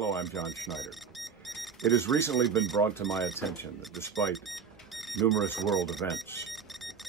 Hello, I'm John Schneider. It has recently been brought to my attention that despite numerous world events,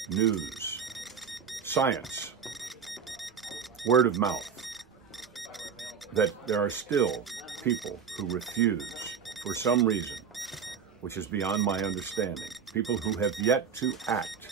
news, science, word of mouth, that there are still people who refuse, for some reason, which is beyond my understanding, people who have yet to act,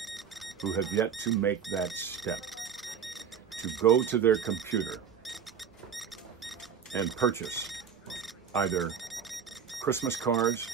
who have yet to make that step, to go to their computer and purchase either Christmas Cars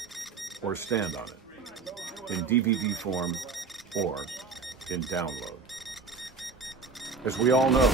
or stand on it in DVD form or in download. As we all know,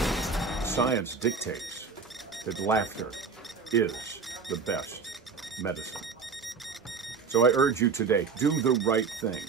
science dictates that laughter is the best medicine. So I urge you today, do the right thing.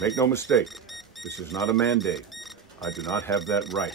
Make no mistake, this is not a mandate. I do not have that right.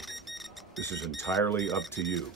This is entirely up to you.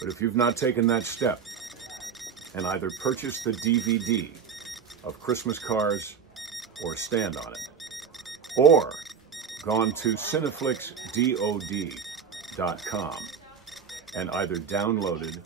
But if you've not taken that step and either purchase the DVD of Christmas Cars or stand on it, or gone to cineflixdod.com and either downloaded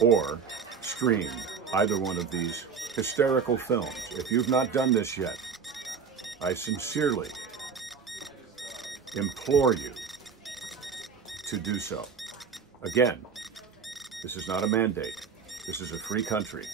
or streamed either one of these hysterical films. If you've not done this yet, I sincerely implore you to do so. Again, this is not a mandate. This is a free country.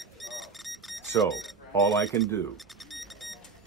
So, all I can do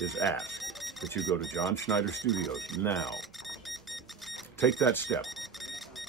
is ask that you go to John Schneider Studios now. Take that step.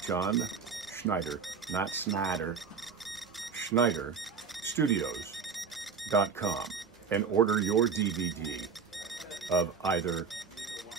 John Schneider, not Snyder, Schneider Studios.com and order your DVD of either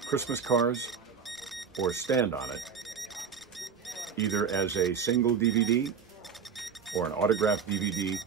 Christmas Cars or Stand on It, either as a single DVD or an autographed DVD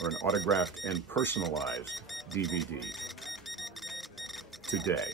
or an autographed and personalized DVD today.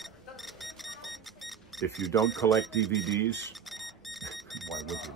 If you don't collect DVDs, why would you?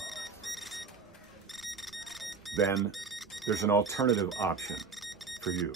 Then there's an alternative option for you.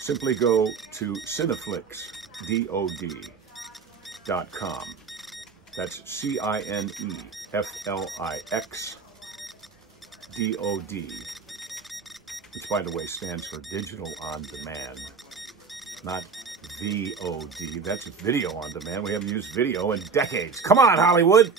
Simply go to cineflixdod.com. That's C-I-N-E-F-L-I-X D-O-D, which by the way stands for Digital On Demand, not VOD. That's video on demand. We haven't used video in decades. Come on, Hollywood!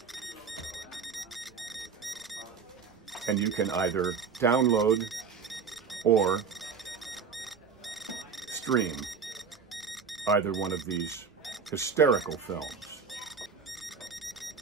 And you can either download or stream either one of these hysterical films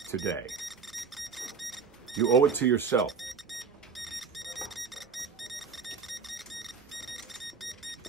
today. You owe it to yourself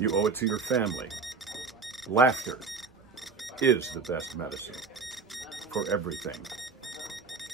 You owe it to your family. Laughter is the best medicine for everything.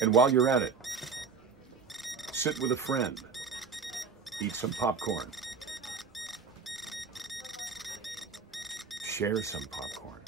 And while you're at it, sit with a friend, eat some popcorn, share some popcorn,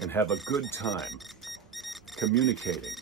and have a good time communicating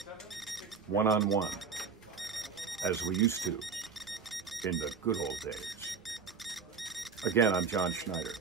one-on-one -on -one, as we used to in the good old days. Again, I'm John Schneider.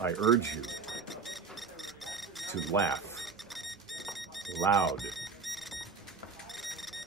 I urge you to laugh loud.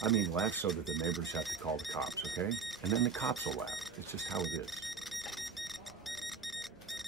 I mean, laugh so that the neighbors have to call the cops, okay? And then the cops will laugh. It's just how it is.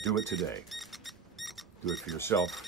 Do it today. Do it for yourself.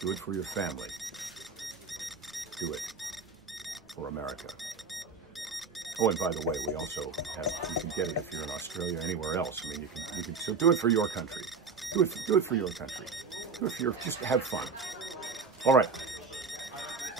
Do it for your family. Do it for America. Oh, and by the way, we also have, you can get it if you're in Australia or anywhere else. I mean, you can, you can, so do it for your country. Do it, do it for your country. Do it for your, just have fun. All right.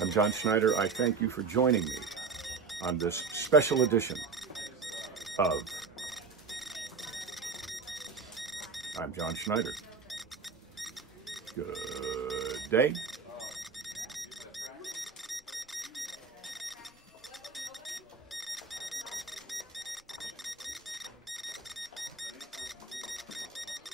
I'm John Schneider. I thank you for joining me on this special edition of I'm John Schneider. Good day.